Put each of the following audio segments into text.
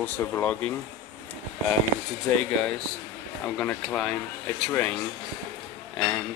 also vlogging. Um, today guys, I'm gonna climb a train and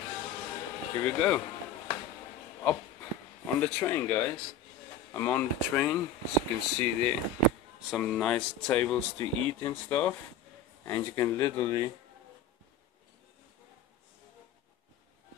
here we go. Up on the train guys. I'm on the train, as you can see there, some nice tables to eat and stuff. And you can literally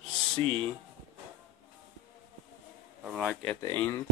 see I'm like at the end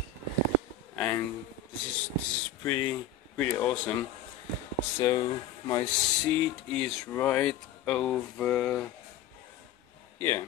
and this is this is pretty pretty awesome so my seat is right over here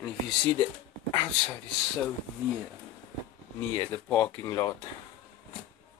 and if you see the outside is so near near the parking lot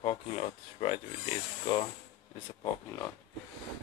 parking lot right with this car it's a parking lot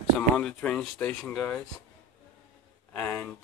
so I'm on the train station guys and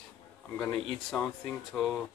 I'm gonna eat something till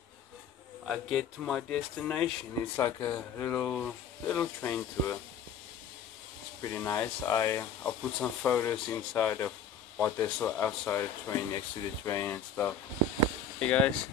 I get to my destination. It's like a little little train tour. It's pretty nice. I I put some photos inside of what they saw outside the train, next to the train and stuff. Hey guys,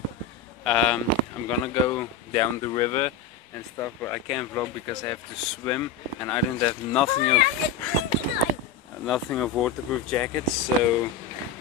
um, I'm gonna go down the river and stuff, but I can't vlog because I have to swim and I don't have nothing of nothing of waterproof jackets. So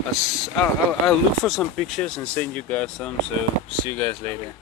I'll, I'll, I'll look for some pictures and send you guys some. So see you guys later.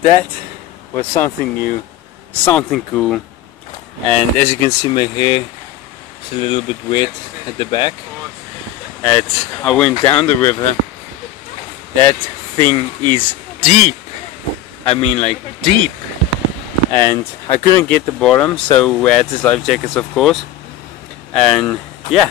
that was something new, something cool. And as you can see my hair is a little bit wet at the back. At, I went down the river. That thing is deep. I mean like deep. And I couldn't get the bottom so we had these life jackets of course. And yeah,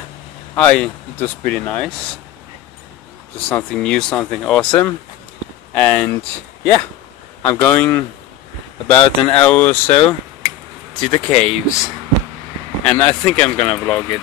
I it was pretty nice. Just something new, something awesome and yeah I'm going about an hour or so to the caves and I think I'm gonna vlog it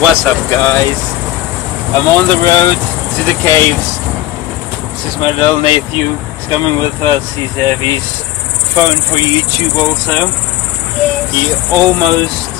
What's up guys? I'm on the road to the caves This is my little nephew He's coming with us He's have uh, his phone for YouTube also He almost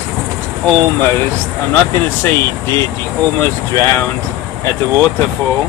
almost, I'm not going to say he did, he almost drowned at the waterfall,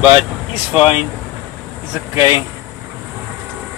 but he's fine, he's okay,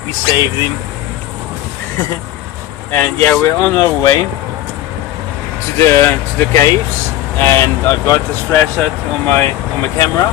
we saved him. and yeah, we're on our way to the to the caves, and I've got this flashlight on my on my camera,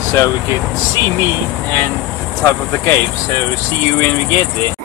so we can see me and the top of the cave. So see you when we get there.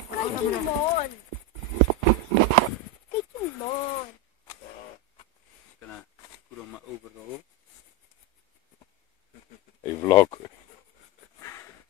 vlog.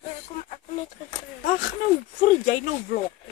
Ja, kom, ek kom net terug. Ag nou, vir jy nou blok.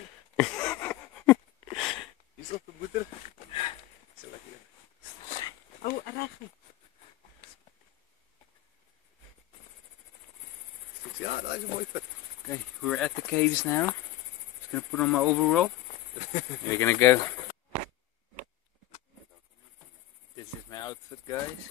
Hier's op die boeter. Sal ek hier. Ou oh, reg. Ja, dat is een mooi fit. Okay, we're at the caves now. Just gonna put on my overall. we're gonna go. This is my outfit, guys.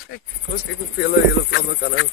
ons kyk. Ons kyk hoe veel hulle vlamme kan hou.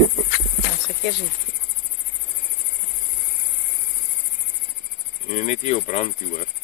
Ons sê hier sien. Nie net hier op brand toe hoor.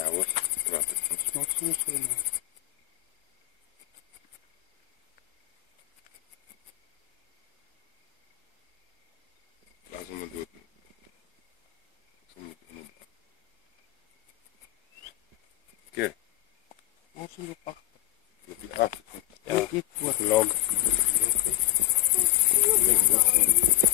Nou hoor, wat het ons nog so gesien?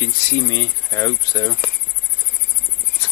can see me. I hope so.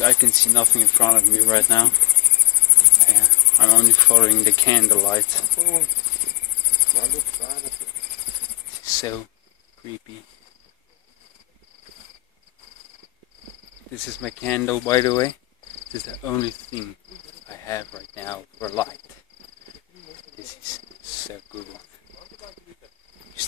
I can see nothing in front of me right now. Yeah, I'm only following the candlelight. So creepy. This is my candle, by the way. This is the only thing I have right now for light. This is so cool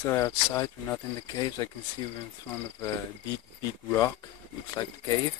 still uh, outside, we're not in the caves. I can see we're in front of a big, big rock. Looks like the cave.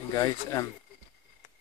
And guys, um,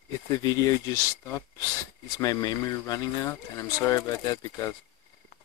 if the video just stops, it's my memory running out, and I'm sorry about that because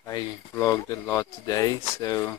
I vlogged a lot today, so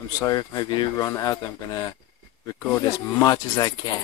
I'm sorry if my video run out, I'm gonna record as much as I can.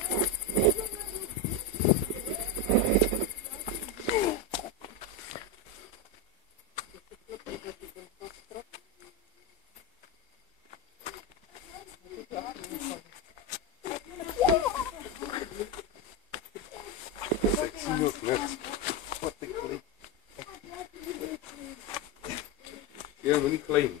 clean.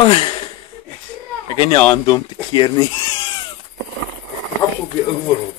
Oh, ek het nie aan hom te keer nie. Hou op weer oor.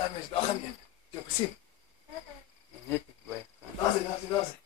Ja, ja. Daar mens daar nie. Jy het gesien. Net by. Daar sien, daar sien, daar sien.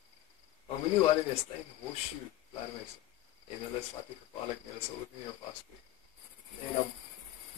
Maar menie hulle net staan hoe sy daar mens. En hulle is vatig gevaarlik, hulle sal ook nie jou vasbreek. En dan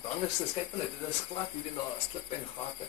dan is dit kyk hulle, dit is glad hier en daar, is klip en gate.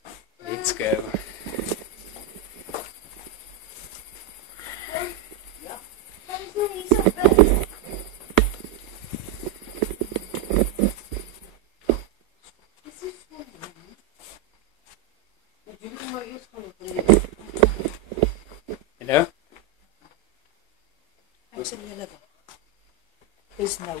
is nou.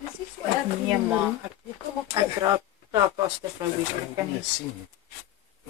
Dis is so erg nie maar ek ek kom op ek dra dra paste van wie ek kan nie nee, sien nie.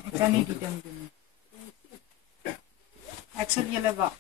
Ek kan nie die ding doen nie. Ek sal julle wag.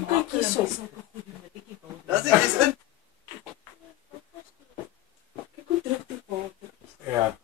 kom kyk hierso. Dat is is in. Kyk hoe druk die water is. Ja.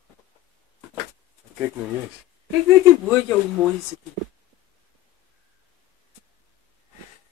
Kyk nou hier. Kyk net die boot jou mooi sit.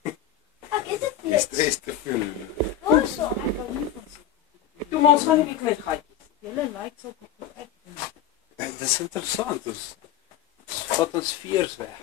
Ek is dit. Dis stres te veel. Ons so, ek kan nie van so. Jy moet ons gaan net net gaatjies. Julle lyk so goed uit. Dit is interessant. Ons vat ons veers weg.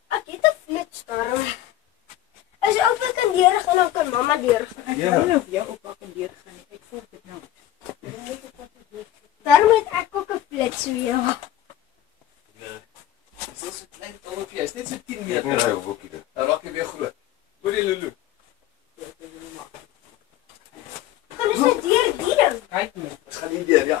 Ons gaan hier deur, ja.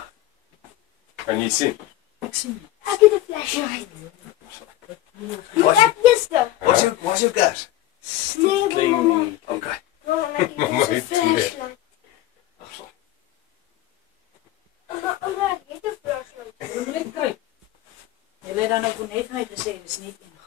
Kan jy sien? Ek sien. Ek het 'n flashlight. Ek het dit gister. Wat is wat is jou kers? Nee, mamma. Okay. Mamma, ek het 'n flashlight. Ag, so. Ag, ag, ek het 'n flashlight. Moet net kyk. Jy lê dan op 'n heffing gesê, dis nie enig.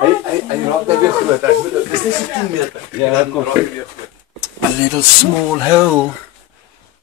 Hy hy hy raak baie groot. Dit is nie so 10 meter. Ja, dit kom raak baie groot. A little small hole.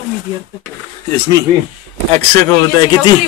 om die deur te kom. Is nie. Ek sukkel want ek het nie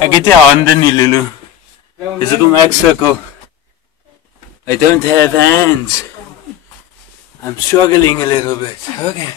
Ek het nie hande nie, Lulu. Is dit om ek sukkel? I don't have hands. I'm struggling a little bit. Okay.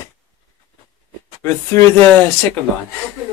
We're through the second one.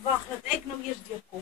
Nou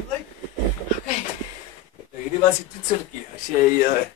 nou okay. Ja, hierdie was die toetsertjie. As jy uh eh,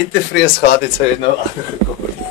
in te vrees gehad het, sou jy nou aangekom het.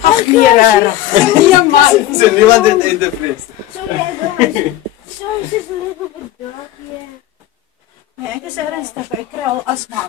Ag nee, nee reg. Nee, nee, nee man. Dis so, niemand het in te vrees. Sou jy gou maar. Sou jy vir my gou dalk hier. Ja, ek is ernstig, ek kry al asma.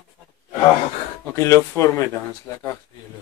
Ag, okay, loop vir my dan, is lekker vir julle.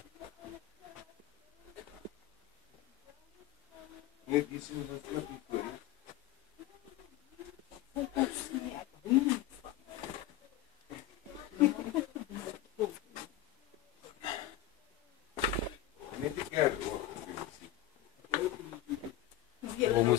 Net dis net 'n klippie toe. Ek kan nie.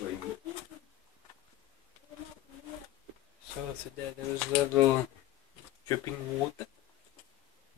своими. So today there was a little dripping water.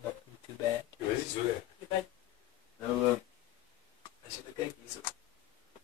Nothing too bad. Yeah, it was too bad. Now, uh, I said, okay, so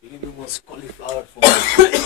we need to more cauliflower for me.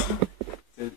so,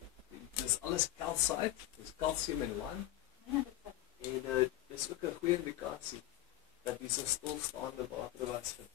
there's all this calcite, there's calcium in one. and uh, there's also a good indication that these are still standing water was for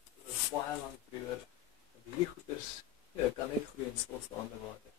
a while on the river. And the good is ek eh, kan net groei in stilstaande water.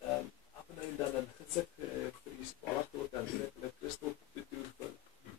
Ehm um, af en toe dan dan gesit uh, eh, vir die spaar tot dan net hulle kristal toe toe vir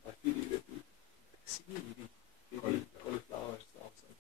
wat vir die wet. Ek sien nie hierdie hierdie cauliflower self so.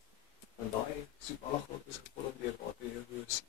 Want daai superagrot is gevul op deur water hier hoe is.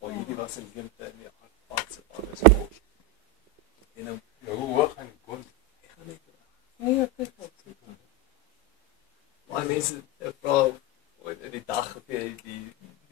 Al hierdie ja. was in gemte in die hart pas se pas is vol. En dan ja, hoe hoog gaan die grond? Ek gaan net. Nee, ek het dit. Maar mense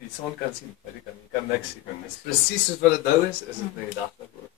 die son kan sien by die kant. Jy kan niks sien nie. Dis presies soos wat dit nou is, is dit net daglik nou ook.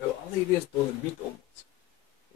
Nou al hierdie is dolomiet om ons.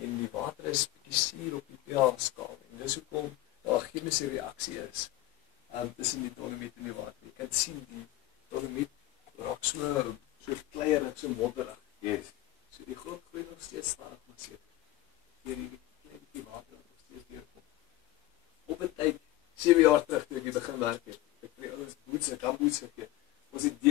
En die water is bietjie suur op die pH-skaal en dis hoekom daar chemiese reaksie is. Ehm um, tussen die dolomiet en die water. Jy kan sien die dolomiet raak so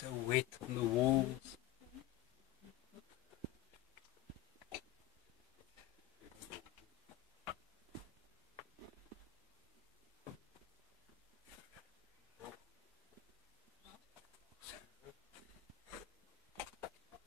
so wet on the walls.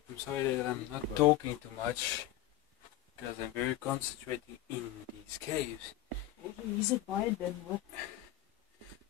I'm sorry that I'm not talking too much because I'm very concentrating in these caves.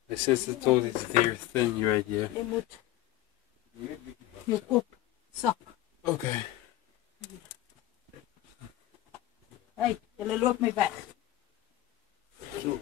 This is the tallest deer thin right here. je kop, zak. Oké. Okay. Hé, hey, jullie loopt mee weg. Zo.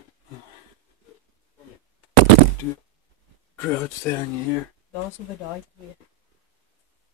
Crowd staan hier. Daar zijn we daar weer.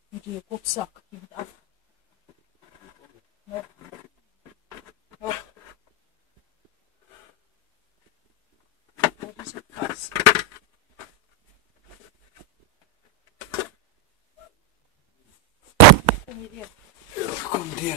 Moet je je kop zak, je moet af. Ja. Ja. Dat is het kast.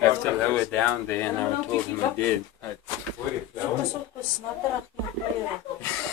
After they were down there and I told them I did.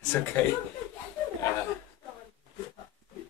it's okay. Uh,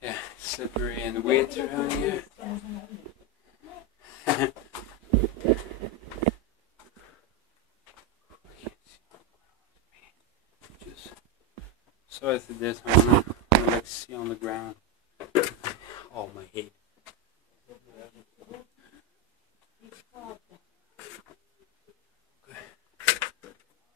yeah, slippery and wet around here.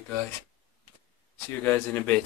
week, guys. See you guys in a bit.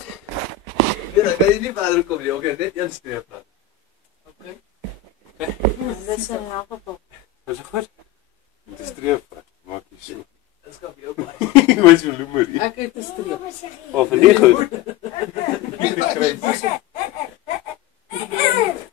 Ja, dan kan jy nie verder kom nie. Okay, net een streep plat. Okay. Okay. Dis 'n halfpot. Dis goed. Dit is streep plat. Maak jy so. Dis kan jy ook baie. Hoe is jou loemer? Ek het 'n streep. Of nie goed. Ek kry.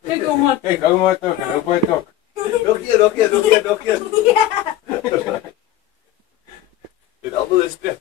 Ek hou maar. Ek hou maar tog. Hou baie tog. Nog hier, nog hier, nog hier, nog hier. Dit albe is streep.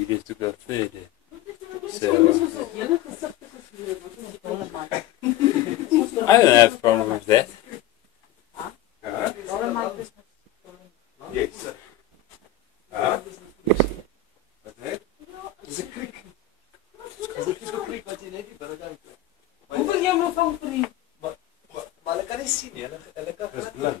hulle kan is blind.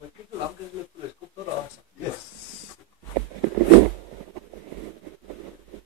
Maar kyk hoe lank hulle koers kom tot daar. Yes.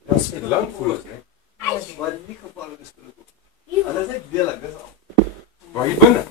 Dit's 'n lang koers, hè. Maar nie gevaarlik is dit ook. Hulle is net deelig, dis al. Waar jy binne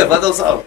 Okay, wat ons al.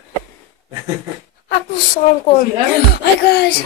Ek wil saam kom. Oh my gosh.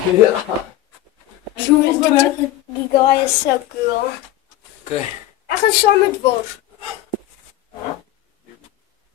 Jy moet dit die guy is so cool. Okay. Ek gaan saam met Wolf.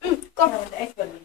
Mm, kom dan, ja, ek wil nie.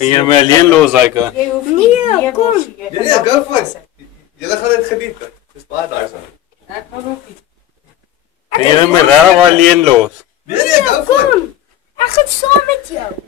Jy moet alleen los, Aika. Nee, kom. Jy moet gaan fiks. Jy gaan dit geniet. Dis baie daai se. Ek gaan ook. Jy moet my rare alleen los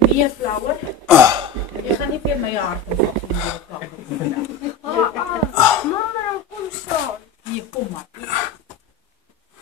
nie flower. Ah. Jy gaan nie vir my hart kom vat nie. Mamma, kom staan. Jy kom maar.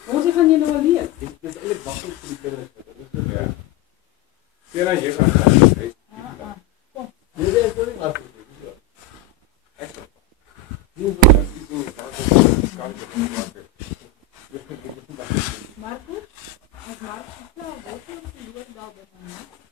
Ons gaan jy nou al leer. Dit is eintlik wag om vir die kinders te doen. Dit is ja. Sien jy gaan gaan. Markus, hat Markus da, wo kommt die Uhr da, bitte?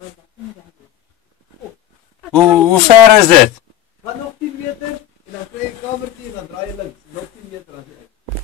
Hoe, hoe ver is dit? Wat nog 10 meter en dan kry jy 'n kamertjie en dan draai jy links, nog 10 meter as jy uit.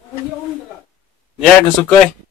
Hoe gaan jy onder? Ja, dis oukei. Okay.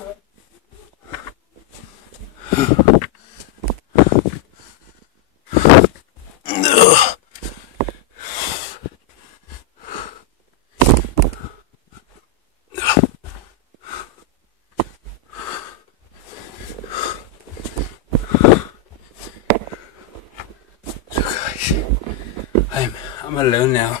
alone now.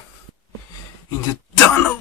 In the tunnel!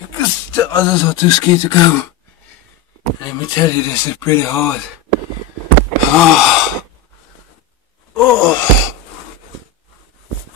Because the others are too scared to go. Let me tell you, this is pretty hard. Oh. Oh.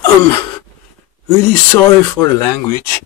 I'm really sorry for the language.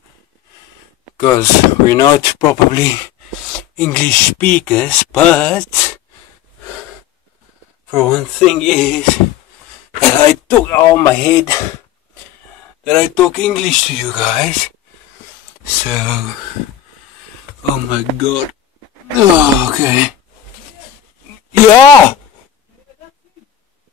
Because we're not probably English speakers, but for one thing is I took off my head that I talk English to you guys. So, oh my god. Oh, okay. Yeah.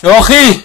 Jochie!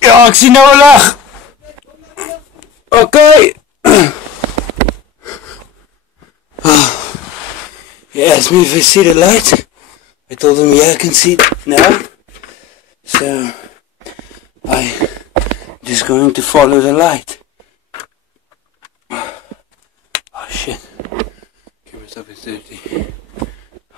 Ja, ik zie nou Oké! Okay. Oh. asked me if I see the light? I told him yeah, I can see it now. So I just going to follow the light. Oh shit. Give myself is dirty.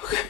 Okay.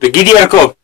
تجي لي يعقوب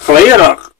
خليه يرق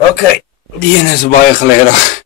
اوكي Die een is baie geledig.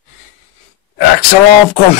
Ik zal opkom.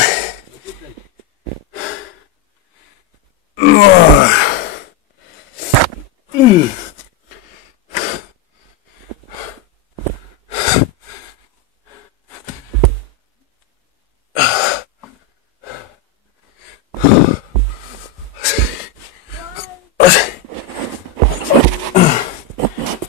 Mm.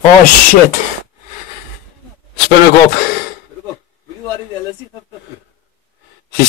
Oh shit.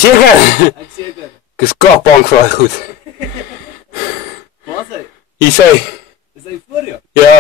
seker. Ek seker. Kyk, bank vir hy goed. Waar is hy? Hy sê. Is hy voor jou? Ja.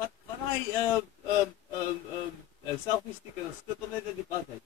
Wat wat hy ehm ehm ehm ehm, ehm selfie stiek en skud hom net in die pad uit.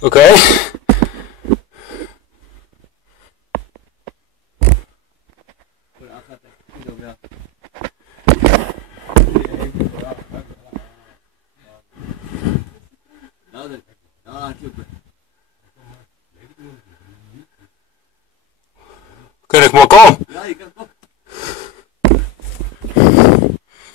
Okay.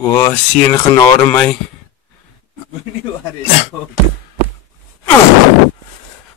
O, seën genade my. Moenie waar is kok.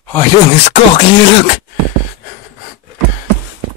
Haai, jy is kok hierlik.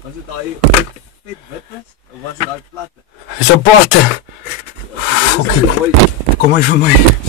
Was dit daai fet witness of was dit daai platte? Dis 'n platte. Okay. Kom maar vir my. Okay.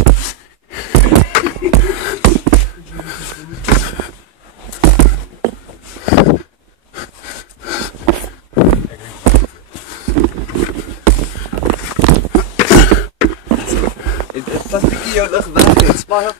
Video nach Weihnachts machen.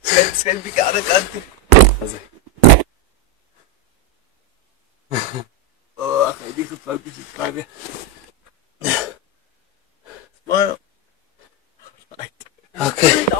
Sven, Sven Begane kannte. Also. Oh, ich nicht so folgt diese Frage. Smile. Okay.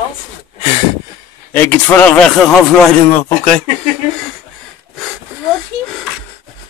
Er geht von der Weg auf Leute noch, okay?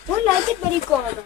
Who like it very cold?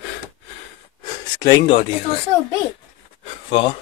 Es klingt doch dir. It's also big. Was?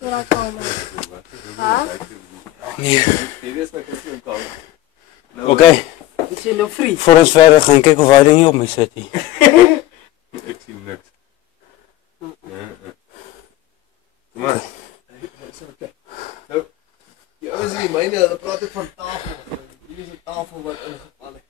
Wat raak hom? Ha? Nee. Ek weet net ek sien hom. OK. Is hy nou vry? Vir ons verder gaan kyk of hy ding er nie op my sit nie. ek sien niks. Ja. ja, ja. Maar. Nou, die ouens hier myne, hulle praat ek van tafel. Hier is 'n tafel wat ingeval het.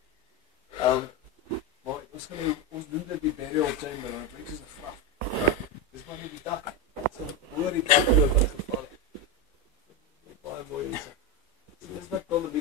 Ehm um, maar ons kan nie ons doen dit die burial chamber, want dit is 'n graf. Dis maar net die dak. Sunt really popular with football. Football boys. So is what called the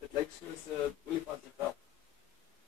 the lectures, uh, really fun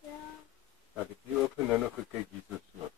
Ja. Ek het nie ook nou so so.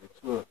Dit so.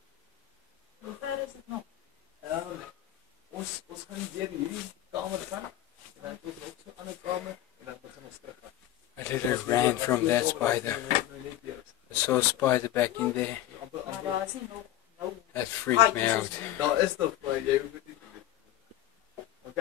Ehm, ons ons gaan deur hierdie kamer gaan en dan tot kamer en dan terug gaan. I did ran from that spider. I saw a spider back in there. daar is nog that freaked Ay, me out. Es no, esto fue ya un Ok,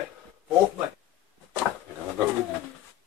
volgme. Ja, dat ook niet.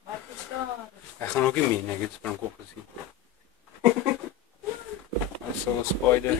Maar het is daar. Hij gaat ook in mee, I saw a spider.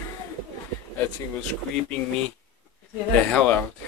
That thing was creeping me the hell out.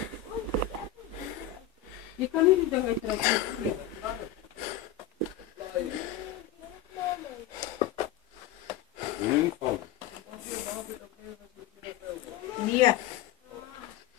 You can't de weg trekken. Nu Nee.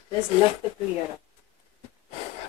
Dis ligte kleure.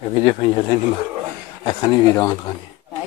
Ek weet nie van julle nie, maar ek gaan nie weer daaraan gaan nie. Ja,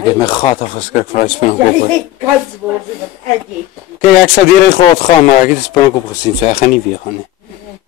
ek het my gat afgeskrik van daai spinnekop. Ek kan se word dat ek dit. Kyk, ek sal weer in God gaan, maar ek het die spinnekop gesien, so ek gaan nie weer gaan nie.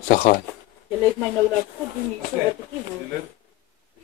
So gaan. Jy lê my nou laat goed doen hier so wat ek hier wil.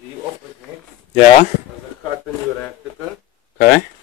Hier op het net. Ja. Daar's 'n gat in jou regterkant. OK.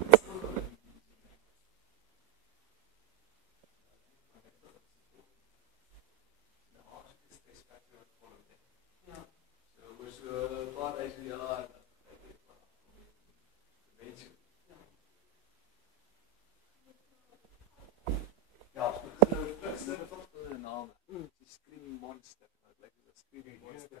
like the speed was there.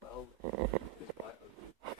Opbouwen. Dus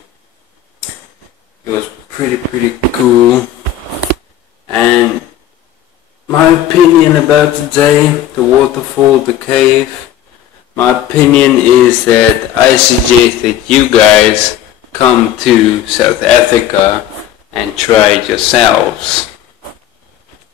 It was pretty, pretty cool. And my opinion about today, the waterfall, the cave, my opinion is that I suggest that you guys come to South Africa and try it yourselves.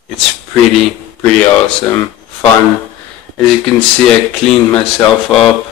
It's pretty, pretty awesome, fun. As you can see, I cleaned myself up.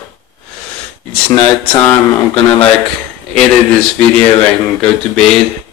It's night time, I'm gonna like edit this video and go to bed.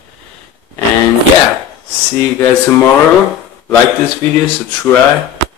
And yeah, see you guys tomorrow. Like this video, subscribe.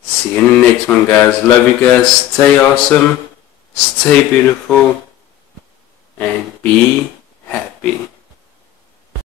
See you in the next one guys. Love you guys. Stay awesome. Stay beautiful. And be happy.